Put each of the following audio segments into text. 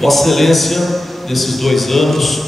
Vossa Excelência, nesses dois anos,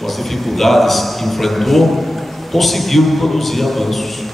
com as dificuldades que enfrentou, conseguiu produzir avanços.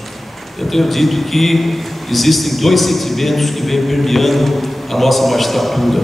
Eu tenho dito que existem dois sentimentos que vêm permeando a nossa magistratura,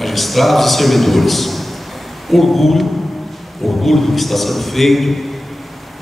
magistrados e servidores: orgulho, orgulho do que está sendo feito,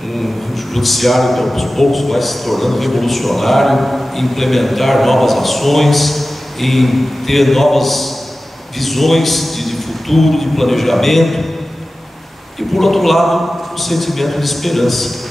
um judiciário que aos poucos vai se tornando revolucionário, em implementar novas ações, em ter novas visões de, de futuro, de planejamento, e por outro lado, o sentimento de esperança.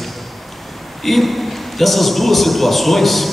E nessas duas situações,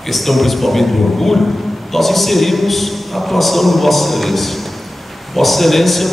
a questão principalmente do orgulho, nós inserimos a atuação de Vossa Excelência. Vossa Excelência,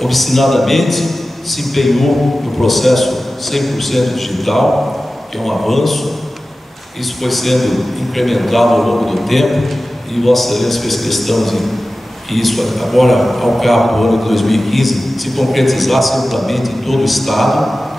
obstinadamente, se empenhou no processo 100% digital, que é um avanço. Isso foi sendo incrementado ao longo do tempo e Vossa Excelência fez questão de que isso agora, ao cabo do ano de 2015, se concretizasse amplamente em todo o Estado.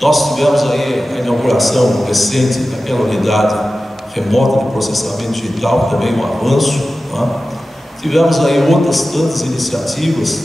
Nós tivemos aí a inauguração recente daquela unidade remota de processamento digital, também um avanço. É? Tivemos aí outras tantas iniciativas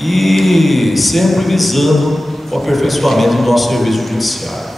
e sempre visando o aperfeiçoamento do nosso serviço judiciário.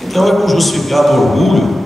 Então é com justificado orgulho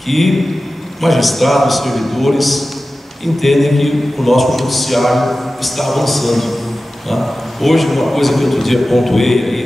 que magistrados, servidores entendem que o nosso judiciário está avançando. Né? Hoje, uma coisa que outro dia pontuei aí,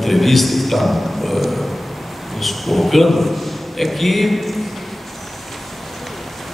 entrevista que está uh, nos colocando, é que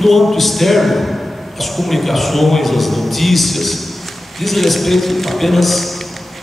no âmbito externo, as comunicações, as notícias, dizem respeito apenas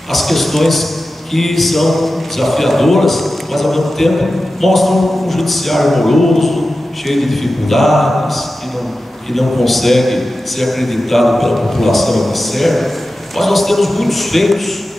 às questões que são desafiadoras, mas ao mesmo tempo mostram um judiciário moroso, cheio de dificuldades, que não que não consegue ser acreditado pela população que serve, mas nós temos muitos feitos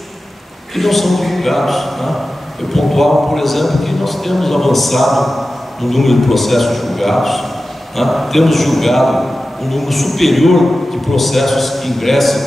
que não são divulgados. Né? Eu pontuava, por exemplo, que nós temos avançado no número de processos julgados, né? temos julgado um número superior de processos que ingressam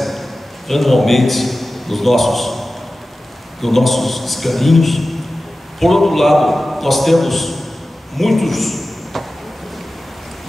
anualmente nos nossos, nos nossos escaninhos. Por outro lado, nós temos muitos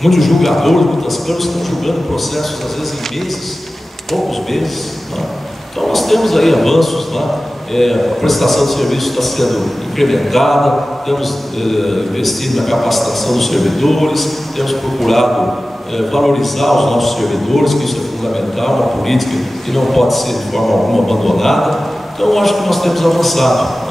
Muitos julgadores, muitas câmaras estão julgando processos, às vezes em meses, poucos meses. Né? Então nós temos aí avanços, né? É, a prestação de serviço está sendo incrementada, temos é, investido na capacitação dos servidores, temos procurado é, valorizar os nossos servidores, que isso é fundamental, uma política que não pode ser de forma alguma abandonada. Então acho que nós temos avançado.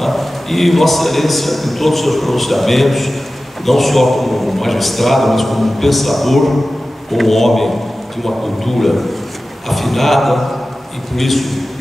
Né? E Vossa Excelência, em todos os seus pronunciamentos, não só como magistrado, mas como pensador, como homem de uma cultura afinada e por isso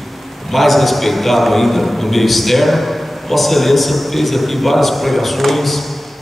mais respeitado ainda no meio externo. Vossa Excelência fez aqui várias pregações,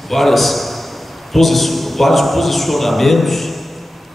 várias posi vários posicionamentos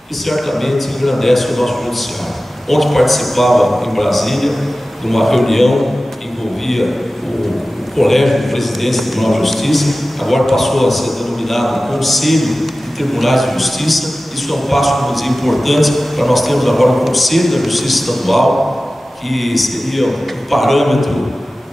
que certamente engrandecem o nosso judiciário. Ontem participava em Brasília de uma reunião que envolvia o, o Colégio de Presidência do Tribunal de Justiça, agora passou a ser denominado Conselho de Tribunais de Justiça. Isso é um passo, como dizer, importante para nós termos agora o Conselho da Justiça Estadual, que seria um parâmetro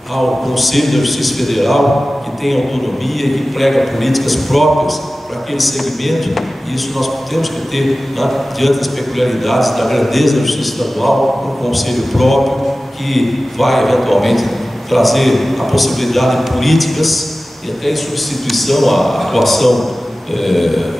ao Conselho da Justiça Federal, que tem autonomia e que prega políticas próprias para aquele segmento, e isso nós temos que ter, né, diante das peculiaridades da grandeza da Justiça Estadual, um conselho próprio que vai eventualmente trazer a possibilidade de políticas e até em substituição à atuação é,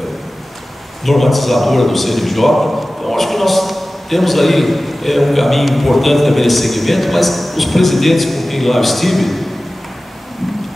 normatizadora do CNJ. Então, acho que nós temos aí é, um caminho importante também nesse segmento, mas os presidentes com quem lá estive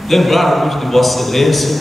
lembraram muito de Vossa Excelência,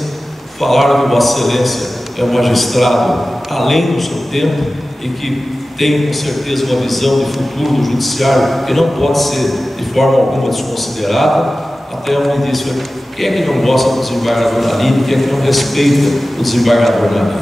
falaram que Vossa Excelência é um magistrado além do seu tempo e que tem com certeza uma visão de futuro do judiciário que não pode ser de forma alguma desconsiderada até um disse, quem é que não gosta do desembargador Nalini, quem é que não respeita o desembargador Nalini?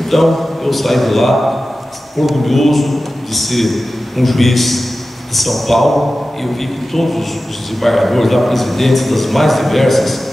Então, eu saí de lá orgulhoso de ser um juiz de São Paulo e eu vi que todos os desembargadores da presidência das mais diversas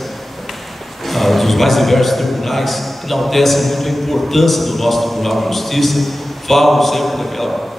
ah, dos mais diversos tribunais, enaltecem muito a importância do nosso Tribunal de Justiça, falam sempre daquela,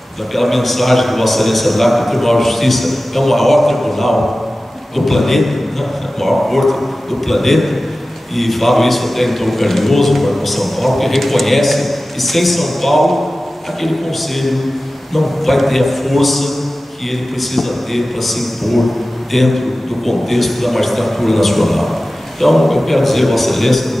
daquela mensagem que Vossa Excelência dá, que o Tribunal de Justiça é o maior tribunal do planeta, né? maior corte do planeta, e falo isso até em tom carinhoso para São Paulo, que reconhece que sem São Paulo, aquele conselho não vai ter a força que ele precisa ter para se impor dentro do contexto da magistratura nacional. Então, eu quero dizer, Vossa Excelência, não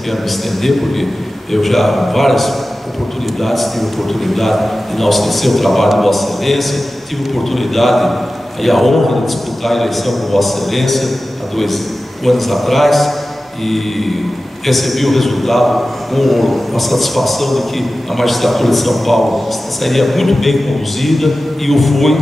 quero me estender, porque eu já, várias oportunidades, tive oportunidade de esquecer o trabalho de Vossa Excelência, tive oportunidade e a honra de disputar a eleição com Vossa Excelência há dois anos atrás e recebi o resultado com a satisfação de que a magistratura de São Paulo seria muito bem conduzida e o foi.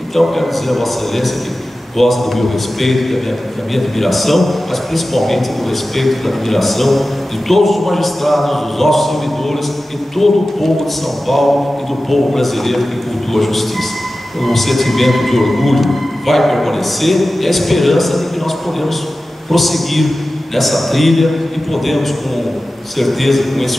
Então, quero dizer a Vossa Excelência que gosta do meu respeito, da minha, da minha admiração, mas principalmente do respeito e da admiração de todos os magistrados, dos nossos servidores e todo o povo de São Paulo e do povo brasileiro que cultua a justiça. Um sentimento de orgulho vai permanecer e a esperança de que nós podemos prosseguir nessa trilha e podemos, com certeza, com esse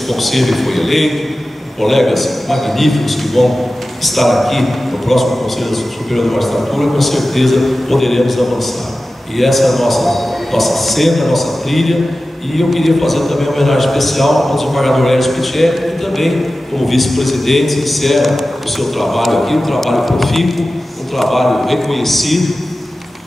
conselho que foi eleito, colegas magníficos que vão estar aqui no próximo Conselho Superior da Magistratura, com certeza poderemos avançar. E essa é a nossa, nossa senda, a nossa trilha. E eu queria fazer também uma homenagem especial ao desembargador Hélio Pittier, que também, como vice-presidente, encerra o seu trabalho aqui, um trabalho profícuo, um trabalho reconhecido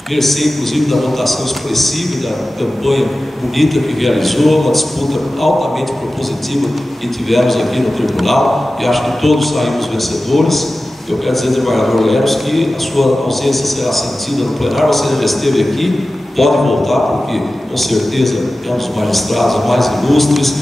Mercê, inclusive, da votação expressiva da campanha bonita que realizou, uma disputa altamente propositiva que tivemos aqui no tribunal, e acho que todos saímos vencedores. Eu quero dizer, desembargador Lemos, que a sua ausência será sentida no plenário, você já esteve aqui, pode voltar, porque com certeza é um dos magistrados mais ilustres,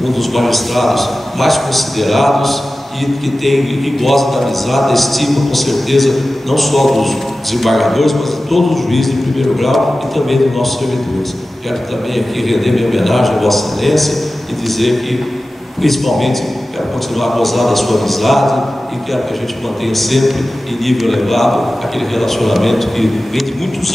um dos magistrados mais considerados e que tem e goza da amizade, estima, com certeza, não só dos desembargadores, mas de todos os juízes de primeiro grau e também dos nossos servidores. Quero também aqui render minha homenagem a Vossa Excelência e dizer que, principalmente, quero continuar a gozar da sua amizade e quero que a gente mantenha sempre em nível elevado aquele relacionamento que vem de muitos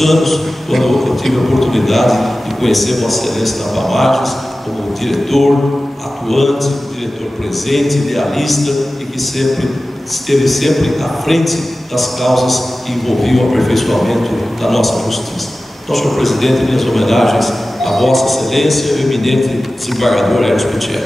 anos, quando eu tive a oportunidade de conhecer Vossa Excelência na Pamages, como diretor, atuante, diretor presente, idealista e que sempre esteve sempre à frente das causas que envolviam o aperfeiçoamento da nossa justiça. Então, senhor presidente, minhas homenagens a Vossa Excelência, o eminente desembargador Eros Petier.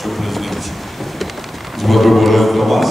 Senhor presidente. Desembargador Bolero Tomás.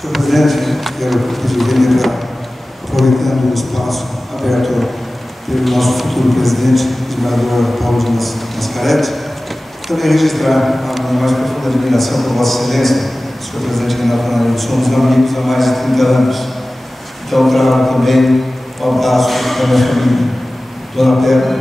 Senhor presidente, quero pedir aproveitando o espaço aberto pelo nosso futuro presidente, desembargador Paulo de Mascaretti, também registrar a minha mais profunda admiração por Vossa Excelência, Senhor Presidente Renato Naranjo. Somos amigos há mais de 30 anos. Então, trago também o um abraço da minha família. Dona Pera,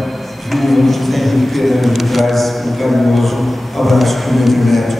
viúva do José Henrique Pereira, me traz um carinhoso abraço por meu intermédio.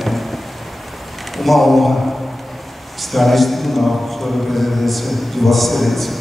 Uma honra estar neste tribunal sob a presidência de Vossa Excelência.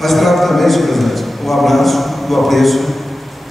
Mas trago também, Senhor Presidente, um abraço do apreço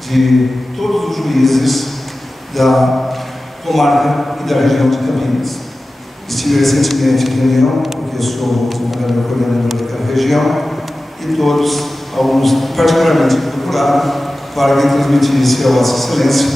de todos os juízes da comarca e da região de Campinas. Estive recentemente em reunião, porque sou desembargador coordenador daquela região, e todos, alguns particularmente procuraram para que transmitisse a Vossa Excelência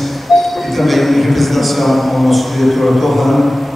e também em representação ao nosso diretor Torrano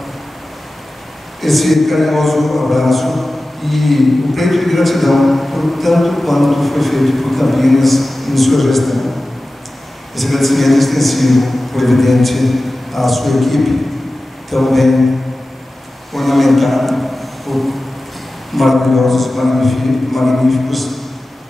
esse carinhoso abraço e o pleito de gratidão por tanto quanto foi feito por Campinas em sua gestão. Esse agradecimento é extensivo, por evidente, à sua equipe, tão bem ornamentada por maravilhosos, magníficos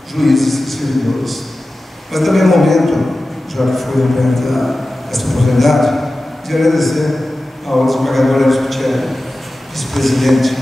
juízes e servidores. Mas também é momento, já que foi aberta esta oportunidade, de agradecer ao desembargador Edson Gutierrez, vice-presidente,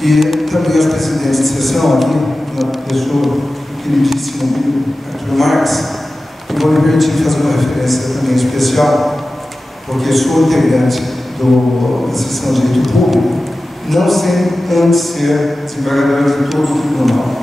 e também aos presidentes de sessão aqui, na pessoa do queridíssimo amigo Arthur Marques, e vou me permitir fazer uma referência também especial, porque sou integrante do, da seção de direito público, não sem antes ser desembargador de todo o tribunal.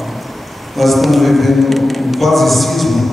Nós estamos vivendo um quase cisma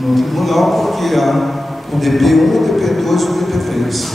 no tribunal, porque há o DP1, o DP2 e o DP3.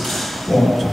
Ponto.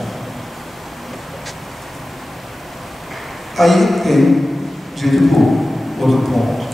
Aí tem direito público, outro ponto.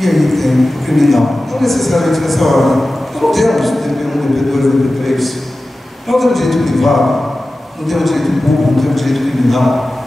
E aí o criminal. Não necessariamente nessa ordem. Não temos DP1, DP2, DP3. Não temos direito privado, não temos direito público, não temos direito criminal.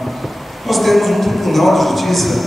Nós temos um Tribunal de Justiça,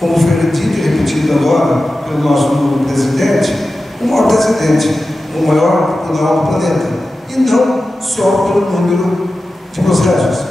como foi dito e repetido agora pelo nosso presidente, o maior presidente, o maior tribunal do planeta. E não só pelo número de processos,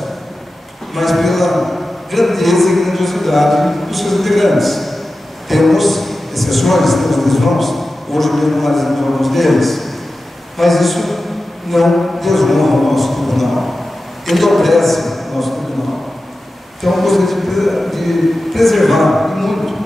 mas pela grandeza e grandiosidade dos seus integrantes. Temos exceções, temos desvãos, hoje mesmo analisamos alguns deles, mas isso não desonra o nosso tribunal, endobrece o nosso tribunal. Então, gostaria de, de preservar muito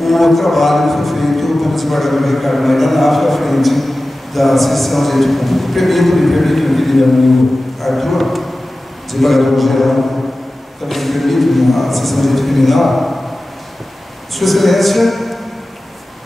o trabalho que foi feito pelo desembargador Ricardo Maidanaf à frente da sessão de direito público. Permito, me permito, meu querido amigo Arthur, desembargador-geral, também me na sessão de direito criminal, Sua Excelência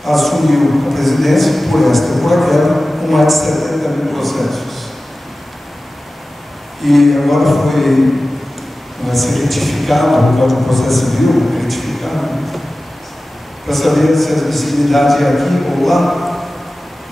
assumiu a presidência por esta por aquela, com mais de 70 mil processos. E agora foi vai ser retificado o Código de Processo Civil, retificado, para saber se a admissibilidade é aqui ou lá.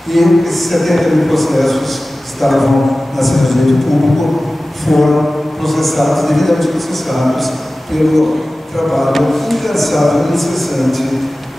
E esses 70 mil processos estavam na de Direito Público, foram processados, devidamente processados, pelo trabalho incansável e incessante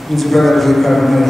do desembargador Ricardo Maria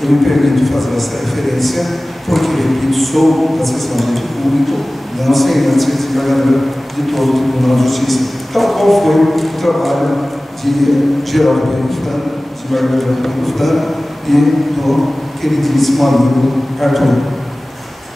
Eu me permito fazer essa referência, porque, repito, sou da direito público, não sei antes ser desembargador de todo o Tribunal de Justiça, tal qual foi o trabalho de Geraldo Franco, desembargador Franco, e do queridíssimo amigo Arthur.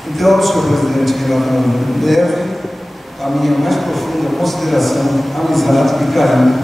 Então, senhor presidente Renato leve a minha mais profunda consideração, amizade e carinho,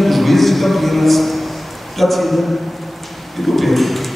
dos juízes de Campinas, da Tina e do Pedro.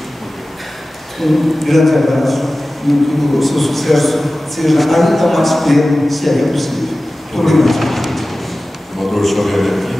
Um grande abraço e que o seu sucesso seja ainda mais pleno, se é possível. Muito obrigado. Senador Xavier aqui.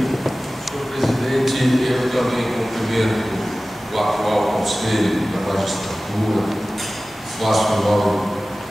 Senhor presidente, eu também cumprimento o atual Conselho da Magistratura, faço o nome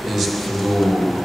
do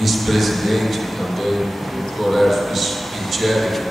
vice-presidente também, o doutor Erfis que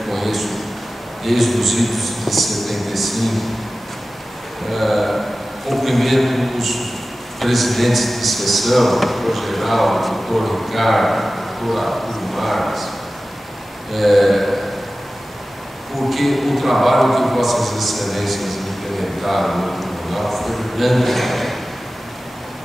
conheço desde os idos de 75. É, cumprimento os presidentes de sessão, o doutor Geral, o doutor Ricardo, o doutor Arthur Marques, é, porque o trabalho que Vossas Excelências implementaram no tribunal foi grande.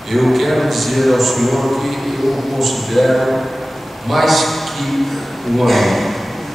Eu quero dizer ao senhor que eu o considero mais que um amigo.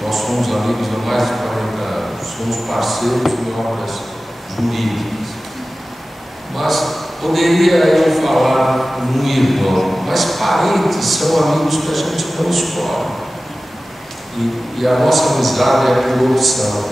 Nós somos amigos há mais de 40 anos, somos parceiros em obras jurídicas. Mas poderia eu falar um irmão, mas parentes são amigos que a gente não escolhe. E, e a nossa amizade é por opção.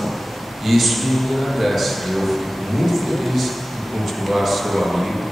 Isso me agradece. Eu fico muito feliz de continuar seu amigo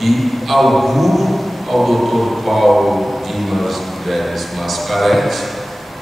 e auguro ao Dr. Paulo Dimas Pérez Mascaretti,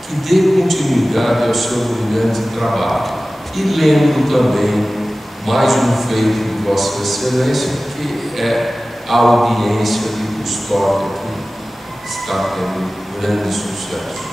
que dê continuidade ao seu brilhante trabalho. E lembro também mais um feito de Vossa Excelência, que é a audiência de custódia que está tendo grande sucesso.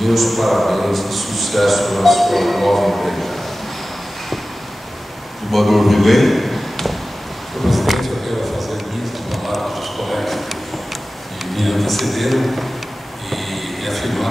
Meus parabéns e sucesso na sua nova empregada. Senador Vilém. Senhor presidente, eu quero fazer minhas palavras dos colegas que me antecederam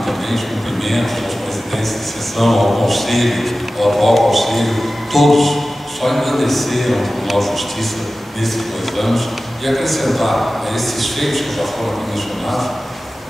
também os cumprimentos aos presidentes de sessão, ao conselho, ao atual conselho, todos só engrandeceram o Tribunal de Justiça nesses dois anos e acrescentar a esses feitos que já foram mencionados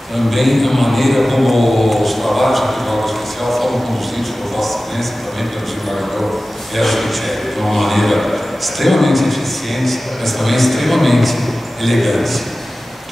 também a maneira como os trabalhos do órgão especial foram conduzidos por Vossa Excelência, também pelo desembargador Michele, de uma maneira extremamente eficiente, mas também extremamente elegante.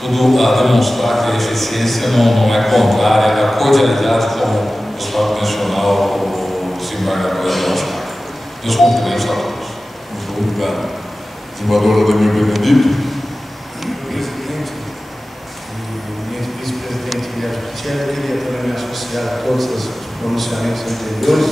Tudo a demonstrar que a eficiência não, não é contrária à cordialidade, como o Estado mencionou o desembargador Sérgio Meus cumprimentos a todos. Muito obrigado. Desembargador Ademir Benedito. eu queria também me associar a todos os pronunciamentos anteriores,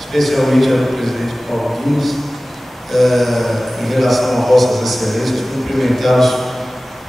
especialmente ao presidente Paulo Guinness, uh, em relação a Vossas Excelências, cumprimentá-los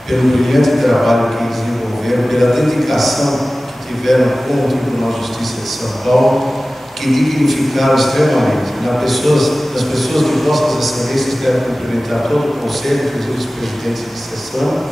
pelo brilhante trabalho que desenvolveram, pela dedicação que tiveram com o Tribunal de Justiça de São Paulo que dignificaram extremamente. Nas pessoas, nas pessoas de Vossas Excelências, quero cumprimentar todo o Conselho, inclusive os presidentes de sessão,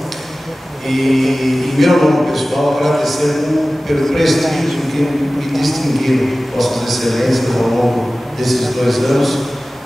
e, em meu nome pessoal, agradecer pelo prestígio que me distinguiram, Vossas Excelências, ao longo desses dois anos,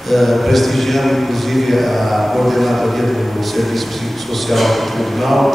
uh, prestigiando inclusive a coordenadoria do Serviço Psicossocial do Tribunal,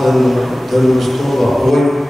dando-nos dando todo o apoio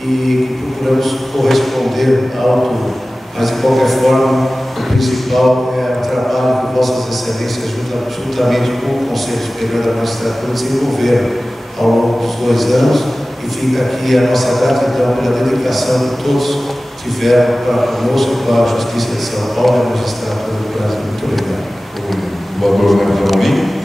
e procuramos corresponder ao mas, de qualquer forma, o principal é o trabalho que Vossas Excelências, juntamente com o Conselho Superior da Magistratura, desenvolveram ao longo dos dois anos. E fica aqui a nossa gratidão pela dedicação que todos tiveram para conosco, para a Justiça de São Paulo e a Magistratura do Brasil. Muito obrigado. Boa noite, Neto Amorim.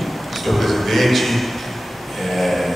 Senhor Presidente, é,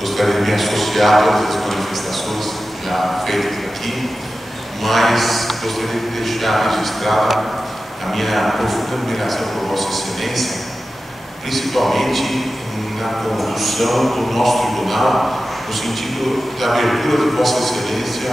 gostaria de me associar a todas as manifestações já feitas aqui, mas gostaria de deixar registrada a minha profunda admiração por Vossa Excelência, principalmente na condução do nosso tribunal, no sentido da abertura de Vossa Excelência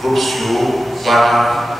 propiciou para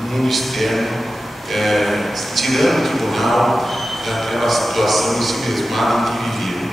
o mundo externo, é, tirando o tribunal daquela situação em si mesmada em que vivia.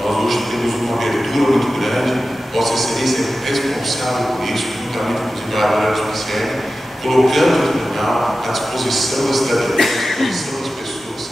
Nós hoje temos uma abertura muito grande, Vossa Excelência é responsável por isso, juntamente com o desembargador Judiciário, colocando o tribunal à disposição da cidadania, à disposição das pessoas.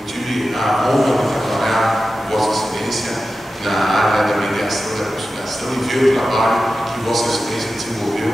Eu tive a honra de trabalhar com Vossa Excelência na área da mediação e da conciliação e ver o trabalho que Vossa Excelência desenvolveu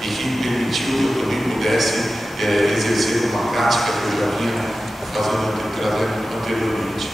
e que permitiu que eu também pudesse é, exercer uma prática que eu já vinha fazendo anteriormente.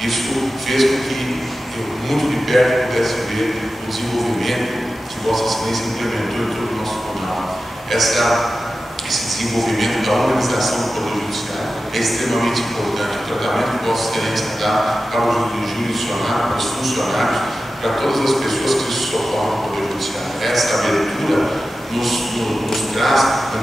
Isso fez com que eu, muito de perto, pudesse ver o desenvolvimento que Vossa Excelência implementou em todo o nosso tribunal. Essa, esse desenvolvimento da organização do Poder Judiciário é extremamente importante. O tratamento que Vossa Excelência dá para o jurisdicionário, para os funcionários, para todas as pessoas que se socorrem no Poder Judiciário. Essa abertura nos, nos, nos, traz um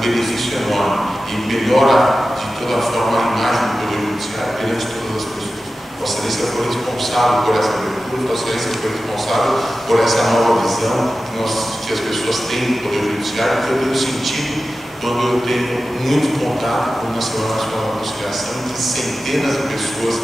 benefício enorme e melhora de toda forma a imagem do Poder Judiciário perante todas as pessoas. Vossa Excelência foi responsável por essa abertura, Vossa Excelência foi responsável por essa nova visão que, nós, que as pessoas têm do Poder Judiciário, que eu tenho sentido quando eu tenho muito contato com o Nacional Nacional da Conciliação, que centenas de pessoas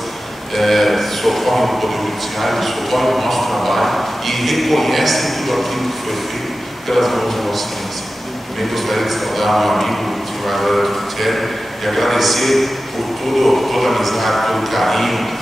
é, socorrem o Poder Judiciário, socorrem o nosso trabalho e reconhecem tudo aquilo que foi feito pelas mãos da Vossa Excelência. Também gostaria de saudar meu amigo, o desembargador Gutierrez, e agradecer por todo, toda a amizade, todo o carinho,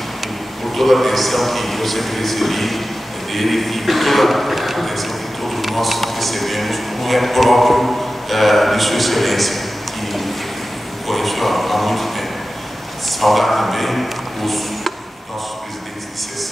por toda a atenção que eu sempre recebi dele e toda a atenção que todos nós recebemos, como é próprio uh, de Sua Excelência, que conheço há, muito tempo. Saudar também os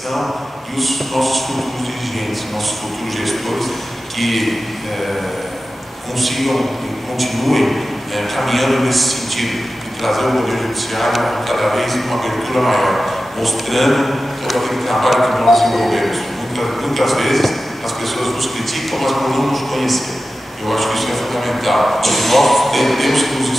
sessão e os nossos futuros dirigentes, nossos futuros gestores, que uh, consigam e continuem uh, caminhando nesse sentido de trazer o Poder Judiciário cada vez uma abertura maior mostrando todo aquele trabalho que nós desenvolvemos. Muitas, muitas vezes as pessoas nos criticam, mas por não nos conhecer. Eu acho que isso é fundamental. Nós temos que nos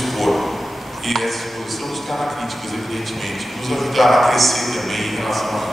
expor. E essa exposição nos críticas, evidentemente, nos ajudar a crescer também em relação a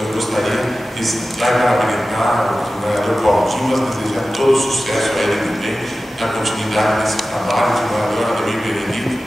eu gostaria de parabenizar o vereador Paulo Dimas, desejar todo sucesso a ele também, na continuidade desse trabalho, o vereador Ademir Benedito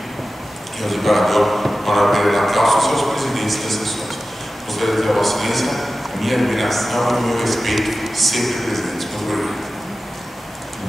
e o vereador Manuel Pereira Calço e seus presidentes das sessões. Gostaria de dizer a Vossa Excelência a minha admiração e o meu respeito sempre presentes. Muito obrigado.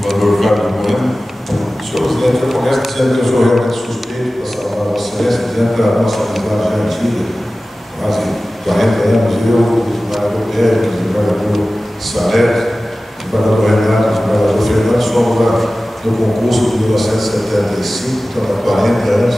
Governador Carlos Moreno. Senhor Presidente, eu começo dizendo que eu sou realmente suspeito para saudar a Vossa Excelência, dizendo que a nossa amizade é antiga, quase 40 anos, eu, o desembargador Pérez, o desembargador Salete, o desembargador Renato, o desembargador Fernandes, somos lá no concurso de 1975, então há 40 anos,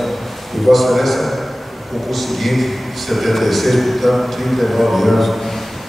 e Vossa Excelência o concurso seguinte, 76, portanto, 39 anos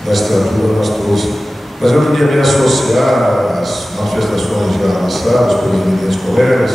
na estatura, nós todos. Mas eu queria me associar às manifestações já lançadas pelos eminentes colegas,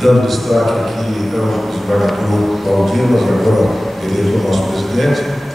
dando destaque aqui ao desembargador Paulo Dimas, agora o nosso presidente,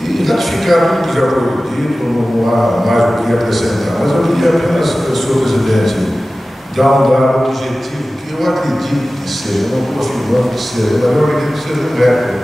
e ratificar tudo que já foi dito, não há mais o que acrescentar. Mas eu queria apenas, senhor presidente, dar um dado objetivo eu acredito que seja, não estou afirmando que seja, mas eu acredito que seja um recorde.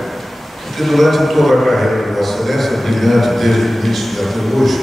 Porque durante toda a carreira da Excelência, brilhante desde o início até hoje,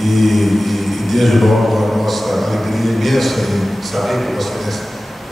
e, e desde logo a nossa alegria imensa em saber que Vossa Excelência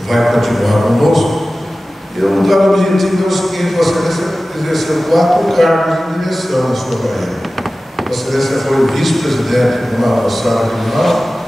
vai continuar conosco, E o dado objetivo é o seguinte, Excelência exerceu quatro cargos de direção na sua carreira. Vossa Excelência foi vice-presidente do Tribunal da Sala Criminal,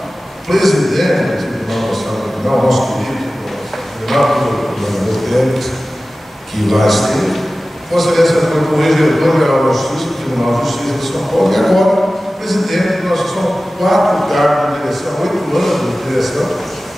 presidente do Tribunal da Sala Criminal, nosso querido Tribunal do Governador Pérez, que lá esteve. Vossa Excelência foi corregedor geral da Justiça do Tribunal de Justiça de São Paulo e agora presidente. Nós somos quatro cargos de direção, oito anos de direção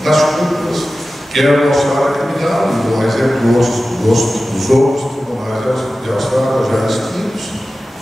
nas cúpulas que era o Austrália criminal, e um exemplo dos, outros tribunais de Austrália já extintos,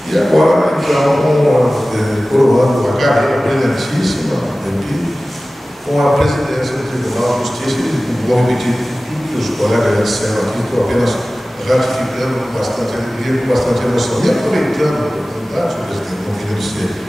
e agora, então, é, coroando a carreira brilhantíssima com a presidência do Tribunal de Justiça, e vou repetir tudo que os colegas já disseram aqui, estou apenas ratificando com bastante alegria, com bastante emoção. E aproveitando a oportunidade, presidente, não querendo ser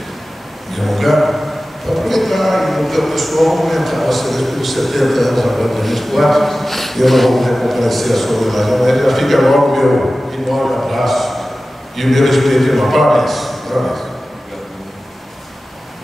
aproveitar e o teu pessoal comentar vocês por 70 anos agora de 24, eu não vou comparecer a sua homenagem a ele, já fica logo o meu enorme abraço e o meu respeito e irmão. Parabéns. Parabéns.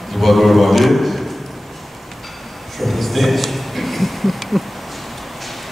Desembargador Valdir. Senhor presidente,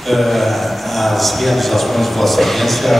uh, as realizações de Vossa Excelência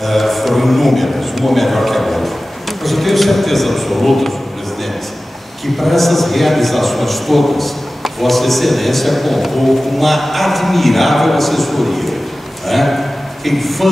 uh, foram inúmeras, uma melhor que a outra. Mas eu tenho certeza absoluta, senhor presidente, que para essas realizações todas, Vossa Excelência contou com uma admirável assessoria. Né? Quem fã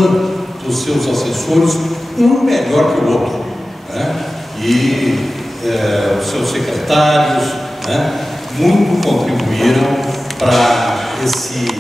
dos seus assessores, um melhor que o outro. Né? E é, os seus secretários né? muito contribuíram para esse,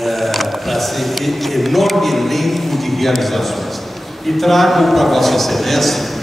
é, esse enorme elenco de realizações. E trago para Vossa Excelência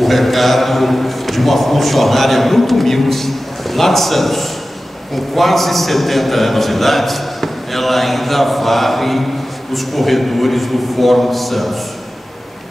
o recado de uma funcionária muito humilde, lá de Santos, com quase 70 anos de idade, ela ainda varre os corredores do Fórum de Santos.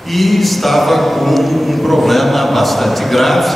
E estava com um problema bastante grave.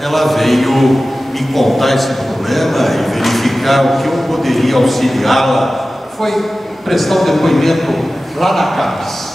Ela veio me contar esse problema e verificar o que eu poderia auxiliá-la. Foi prestar um depoimento lá na CAPES.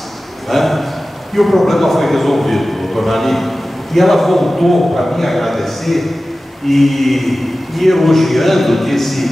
Né? E o problema foi resolvido, doutor Nani. E ela voltou para me agradecer e me elogiando, disse,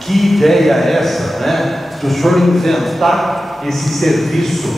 que ideia é essa, né? Do senhor inventar esse serviço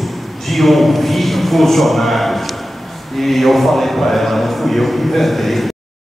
de ouvir funcionários. E eu falei para ela, não fui eu que inventei,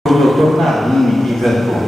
foi o doutor Narini que inventou.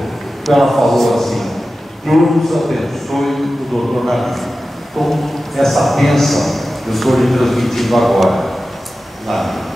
Então ela falou assim, Deus abençoe o doutor Narini. Então, essa bênção eu estou lhe transmitindo agora. Narini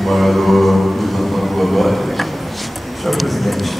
desembargador Luiz Antônio Godoy. Senhor presidente,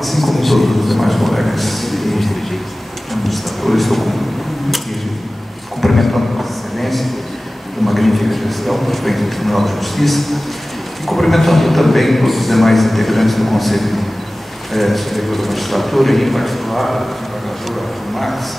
assim como todos os demais colegas administradores, estou cumprimentando Vossa Excelência por magnífica gestão feito do Tribunal de Justiça e cumprimentando também todos os demais integrantes do Conselho é, Superior da Magistratura e, em particular, a desembargadora Marques,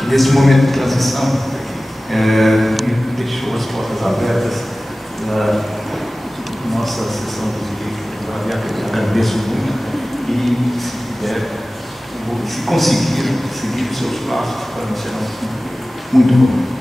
que nesse momento de transição é, deixou as portas abertas da nossa sessão dos direitos agradeço muito e se puder, se conseguir seguir os seus passos para nós será muito bom.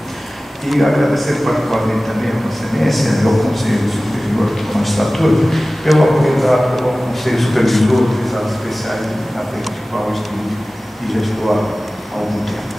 E agradecer particularmente também a Vossa Excelência, ao Conselho Superior da Magistratura, pelo apoio dado ao Conselho Supervisor de Visados Especiais na frente de qual estou e já estou há algum tempo.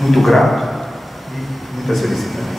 Muito grato e muitas felicidades.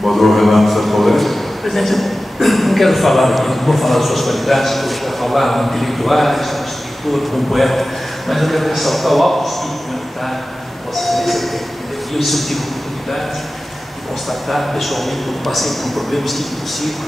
Desembargador Renato Sartolé. Presidente, não quero falar aqui, não vou falar das suas qualidades, eu quero falar como intelectuais, como escritor, como poeta, mas eu quero ressaltar o alto espírito humanitário, Vossa Excelência, e eu isso tive oportunidade de constatar pessoalmente quando passei por um problema, estive consigo,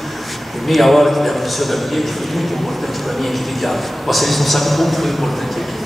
e meia hora que leva no seu gabinete foi muito importante para mim aquele diálogo. Vossa Excelência não sabe como foi importante aqui.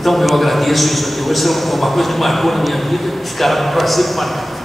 Então eu agradeço isso aqui hoje, é uma coisa que marcou na minha vida e ficará para sempre marcado eu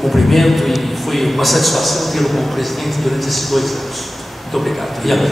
cumprimento e foi uma satisfação tê-lo como presidente durante esses dois anos. Muito obrigado. E amém.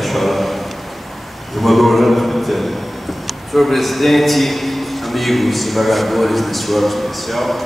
Senhor presidente, amigos embargadores deste órgão especial,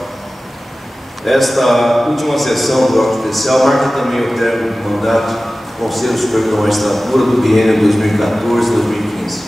esta última sessão do órgão especial marca também o término do mandato do Conselho Superior da Magistratura do biênio 2014-2015.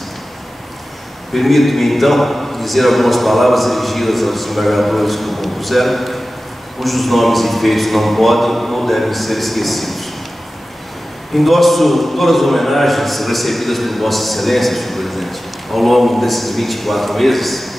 Permito-me, então, dizer algumas palavras dirigidas aos embargadores que o compuseram cujos nomes e feitos não podem ou devem ser esquecidos. Endosso todas as homenagens recebidas por Vossa Excelência, Senhor Presidente, ao longo desses 24 meses,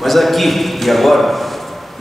Mas aqui e agora,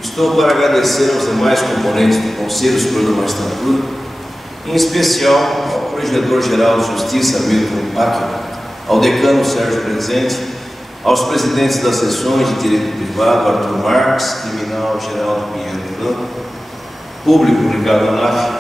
estou para agradecer aos demais componentes do Conselho Superior da Magistratura, em especial ao Corregedor-Geral de Justiça, Milton Bach, ao Decano Sérgio Presente, aos presidentes das sessões de Direito Privado, Arthur Marques, Criminal Geraldo Pinheiro Franco, Público Ricardo Anaf,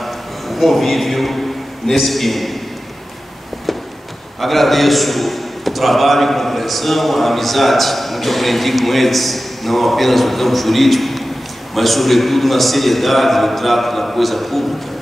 o convívio nesse fim. Agradeço o trabalho e compreensão, a amizade, muito aprendi com eles, não apenas no campo jurídico, mas sobretudo na seriedade no trato da coisa pública.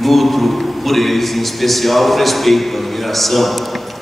Nutro por eles, em especial, o respeito, a admiração,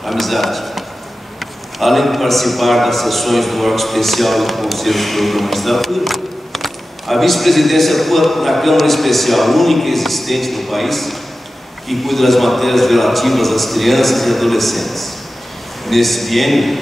a amizade. Além de participar das sessões do órgão especial do Conselho Superior da Magistratura, a vice-presidência atua na Câmara Especial, única existente no país, que cuida das matérias relativas às crianças e adolescentes. Nesse biênio,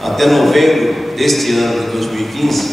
até novembro deste ano de 2015,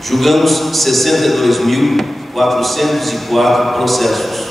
julgamos 62.404 processos,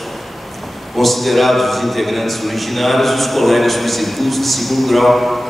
considerados os integrantes originários os colegas substitutos de segundo grau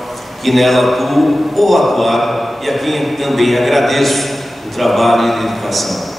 que nela atuam ou atuaram e a quem também agradeço o trabalho e a dedicação.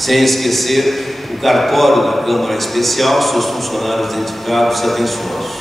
Sem esquecer o cartório da Câmara Especial, seus funcionários dedicados e atenciosos.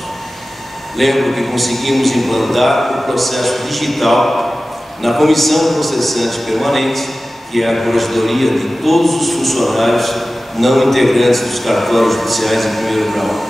Lembro que conseguimos implantar o processo digital na Comissão Processante Permanente, que é a corregedoria de todos os funcionários não integrantes dos cartórios judiciais em primeiro grau,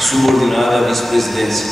subordinada à vice-presidência.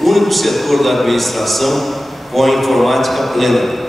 Único setor da administração com a informática plena,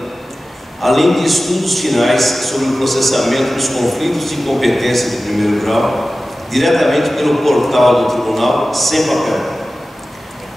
além de estudos finais sobre o processamento dos conflitos de competência de primeiro grau, diretamente pelo portal do Tribunal, sem papel.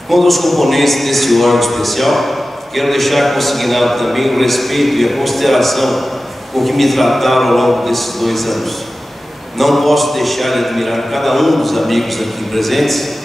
Quanto aos componentes desse órgão especial, quero deixar consignado também o respeito e a consideração com que me trataram ao longo desses dois anos. Não posso deixar de admirar cada um dos amigos aqui presentes,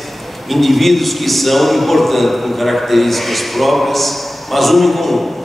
indivíduos que são importantes, com características próprias, mas uma em comum,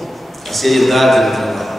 seriedade no trabalho.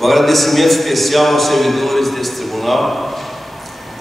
O agradecimento especial aos servidores desse tribunal,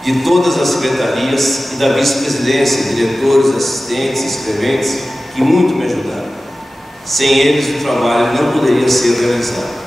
de todas as secretarias e da vice-presidência, diretores, assistentes, escreventes, que muito me ajudaram. Sem eles, o trabalho não poderia ser realizado.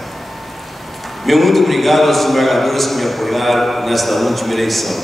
Meu muito obrigado aos desembargadores que me apoiaram nesta última eleição.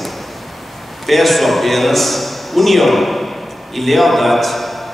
Peço apenas união e lealdade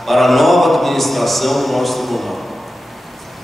para a nova administração do nosso tribunal.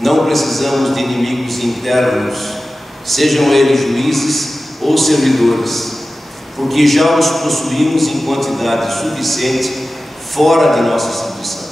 Não precisamos de inimigos internos, sejam eles juízes ou servidores, porque já os possuímos em quantidade suficiente fora de nossa instituição.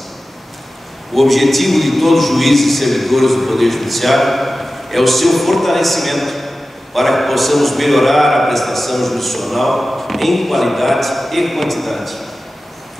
O objetivo de todos os juízes e servidores do Poder Judiciário é o seu fortalecimento para que possamos melhorar a prestação jurisdicional em qualidade e quantidade.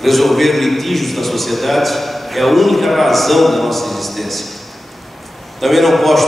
Resolver litígios da sociedade é a única razão da nossa existência. Também não posso,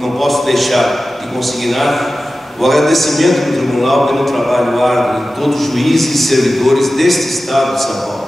não posso deixar de consignar o agradecimento do Tribunal pelo trabalho árduo de todos os juízes e servidores deste Estado de São Paulo,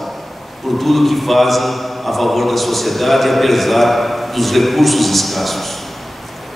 por tudo que fazem a favor da sociedade, apesar dos recursos escassos.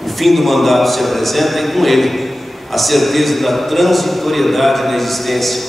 O fim do mandato se apresenta e com ele a certeza da transitoriedade da existência,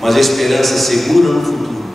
mas a esperança segura no futuro.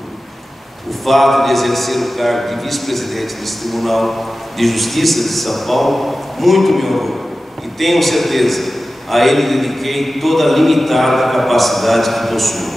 O fato de exercer o cargo de vice-presidente desse Tribunal de Justiça de São Paulo muito me honrou e tenho certeza a ele dediquei toda a limitada capacidade que possuo.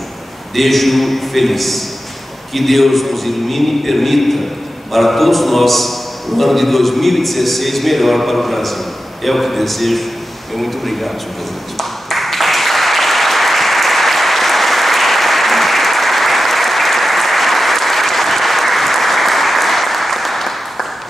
Deixo-o feliz. Que Deus nos ilumine e permita para todos nós o ano de 2016 melhor para o Brasil. É o que desejo. Eu muito obrigado, senhor presidente.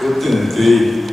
Eu tentei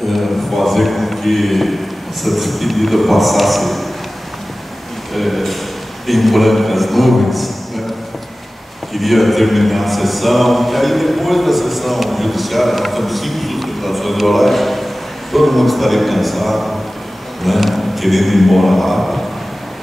uh, fazer com que essa despedida passasse é, em brancas nuvens. Né? Queria terminar a sessão, e aí depois da sessão judiciária, nós temos cinco sustentações orais, todo mundo estaria cansado, né? querendo ir embora rápido.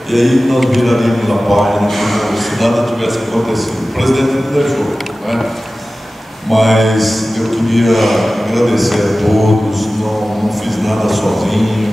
E aí nós viraríamos a página como se nada tivesse acontecido. O presidente me deixou. Né? Mas eu queria agradecer a todos, não, não fiz nada sozinho,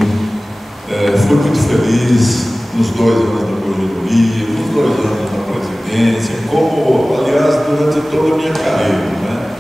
é, fui muito feliz nos dois anos da corredoria, nos dois anos da presidência, como, aliás, durante toda a minha carreira. Né?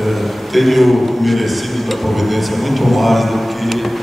É, tenho merecido da providência muito mais do que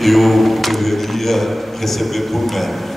eu deveria receber por mérito.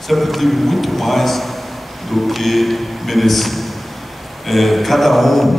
Sempre tive muito mais do que mereci. É, cada um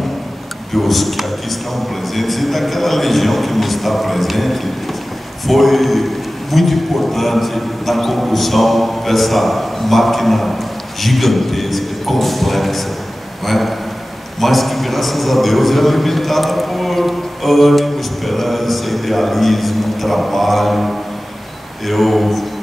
dos que aqui estão presentes e daquela legião que não está presente foi muito importante na condução dessa máquina gigantesca, complexa, não é? mas que graças a Deus é alimentada por ânimo, esperança, idealismo, trabalho. Eu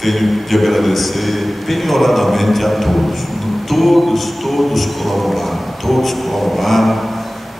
tenho de agradecer penhoradamente a todos. Todos, todos colaboraram, todos colaboraram.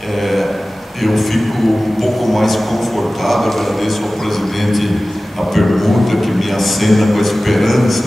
É, eu fico um pouco mais confortável, agradeço ao presidente a pergunta que me acena com a esperança,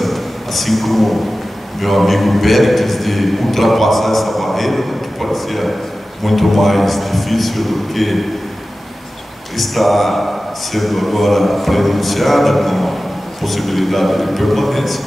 assim como meu amigo Péricles, de ultrapassar essa barreira, né, que parecia muito mais difícil do que está sendo agora prenunciada com a possibilidade de permanência,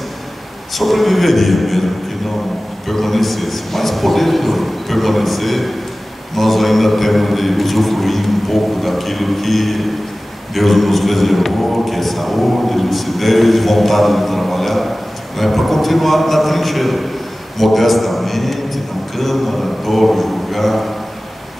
sobreviveria mesmo que não permanecesse. Mas podendo permanecer, nós ainda temos de usufruir um pouco daquilo que Deus nos reservou, que é saúde, lucidez, vontade de trabalhar né, para continuar na trincheira, modestamente, na Câmara, adoro julgar,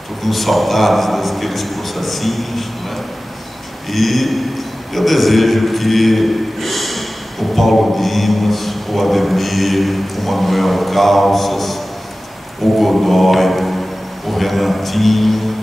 estou com saudades daqueles processinhos, né, e eu desejo que Paulo Dimas, o Ademir, o Manuel Calças, o Godoy, o Renatinho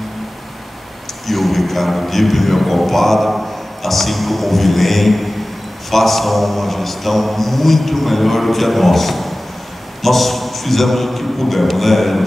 e o Ricardo Dibe, meu compadre, assim como o Vilém, façam uma gestão muito melhor do que a nossa. Nós fizemos o que pudemos, né?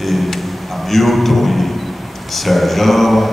E Hamilton, e Serjão,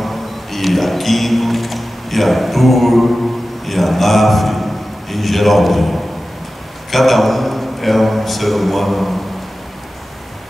e Aquino, e Arthur, e Anaf, e Geraldinho. Cada um é um ser humano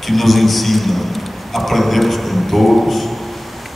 que nos ensina. Aprendemos com todos,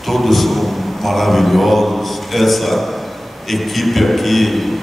todos são maravilhosos. Essa equipe aqui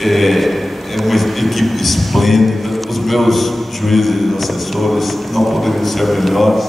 é, é uma equipe esplêndida, os meus juízes e assessores não poderiam ser melhores,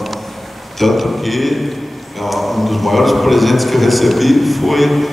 tanto que um dos maiores presentes que eu recebi foi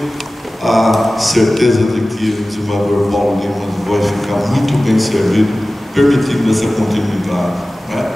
a certeza de que o desembargador Paulo Lima vai ficar muito bem servido, permitindo essa continuidade. Né?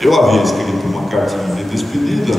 Eu havia escrito uma cartinha de despedida,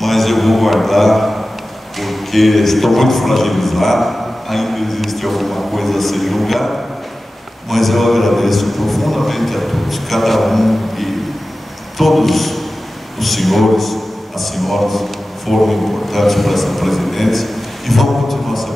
mas eu vou guardar porque estou muito fragilizado ainda existe alguma coisa a ser julgada, mas eu agradeço profundamente a todos, cada um e todos os senhores, as senhoras foram importantes para essa presidência e vão continuar a ser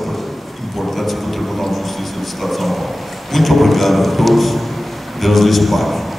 importantes para o Tribunal de Justiça do Estado de São Paulo. Muito obrigado a todos, Deus lhes pague.